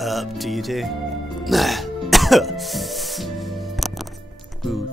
Up to you two. Boot.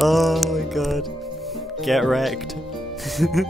oh my god. Get wrecked.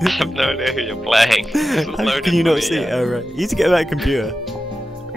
I have no idea who you're playing. How can you not see? yeah. Oh right. You need to get a better computer.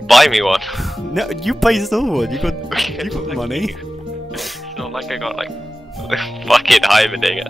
Buy me one. No, you pay someone. You got you got Fuck money. you. It's not like I got like fucking Heimerdinger.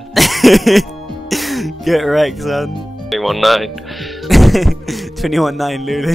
Get wrecked, son. 319. 21 9 Lulu.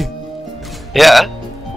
Yeah.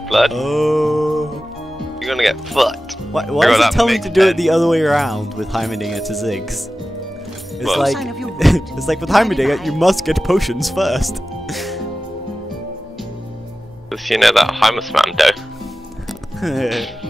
Blood. Oh. You're gonna get fucked. Why, why got does it that tell me to do it the other way around with Heimerdinger to Ziggs? It's Well- like Sign of your it's like with Heimerdinger, you must get potions first. Because you know that Heimer spam though.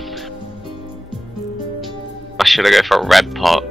I should have go for a red pot.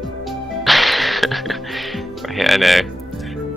right here, I know.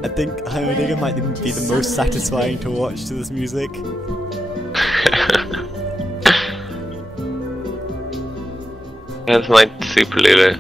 I think Heimerdinger might be the most satisfying to watch to this music. That's my Super Lulu.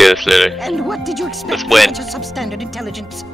Yes, Lulu. And what did you expect from such a substandard intelligence?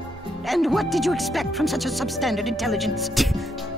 And what did you expect from such a substandard intelligence?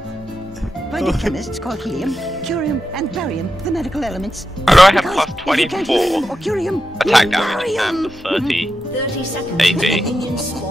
Why do chemists call helium, curium, and barium the medical elements? How do I have Because plus if you can't 24 or curium, attack you damage and barium. 30 30 seconds. AP?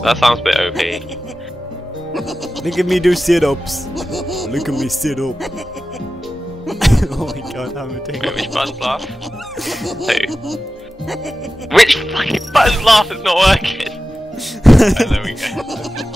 That sounds a bit OP. Look at me do sit-ups. Look at me sit up. oh my god, Wait, Heimerdinger. which button's laugh? Two. Which fucking button's laugh is not working? oh, there we go.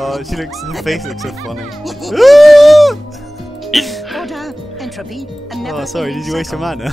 Oh, she looks. Her face looks so funny. Order, entropy, and never oh, sorry. Did you waste your mana?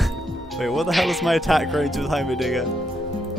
Wait, what the hell is my attack range with Heimerdinger?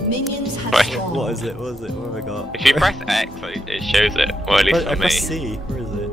Minions have Right. spawned. What is it? What is it? What have I got? If you press X, it it shows it. Or at least I, I press. C. Where is it?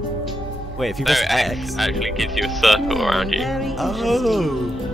Wait, if you No, press X X. actually gives you a circle around you. Oh.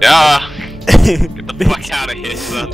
Yeah! Get the fuck out of here, son.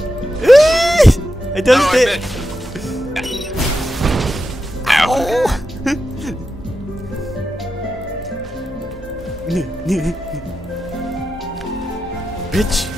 I done No, I it. Missed. Yes. Ow. Bitch.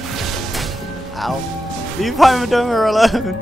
Ow. Leave Heimerdinger alone.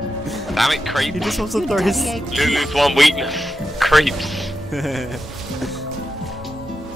Damn it, creep. He just wants to You throw his. Lulu's one weakness. Creeps.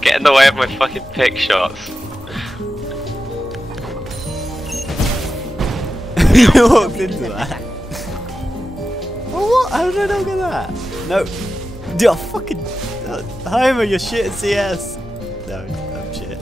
Get in the way of my fucking pick shots. he walked into that. Oh, what? How did I not get that? No. Dude, oh, fucking. Uh, Heimer, you're shit at CS. No, I'm shit.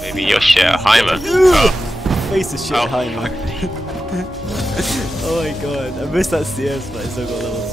Maybe you're shit at Heimer. Oh, Face is shit, oh, Heimer. oh my god, I missed that CS, but I still got level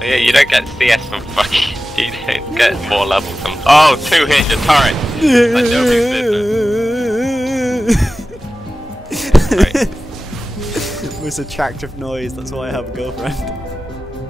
2. yeah, you don't get CS from fucking. You don't get more levels from. Oh, two hit your turret. That's Right. Most attractive noise, that's why I have a girlfriend.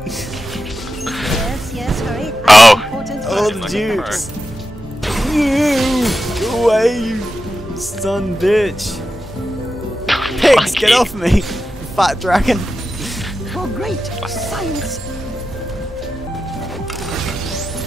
Yes, yes, hurry. Oh. Oh, the like a dukes! Go away, you son bitch! Pigs, get off me! Fat dragon! For great science.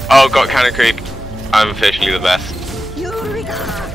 Oh, got cannon creep. I'm officially the best. Eureka!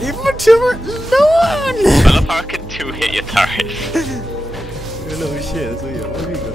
Leave my turret alone! I love how I can two hit your turret. You little shit, that's what you what have you got?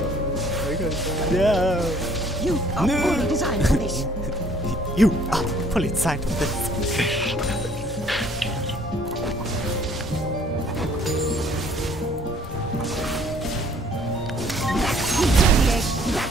I got no! You are No. poorly designed for this. You are fully inside of this.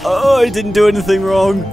Oh, I didn't do anything wrong.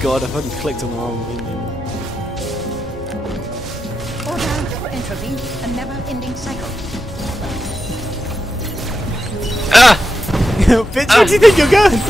God, I fucking clicked on the wrong minion. Order for entropy, a never-ending cycle. Ah! Bitch, where do you think you're going?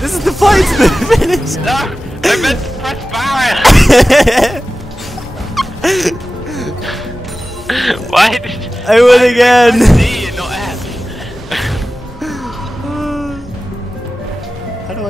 This is the fight to the finish. No! I meant to press barrier! Why did I win again.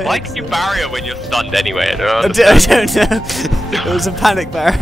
Why can you barrier when you're stunned anyway? I don't I understand. don't, I don't know. It was a panic barrier.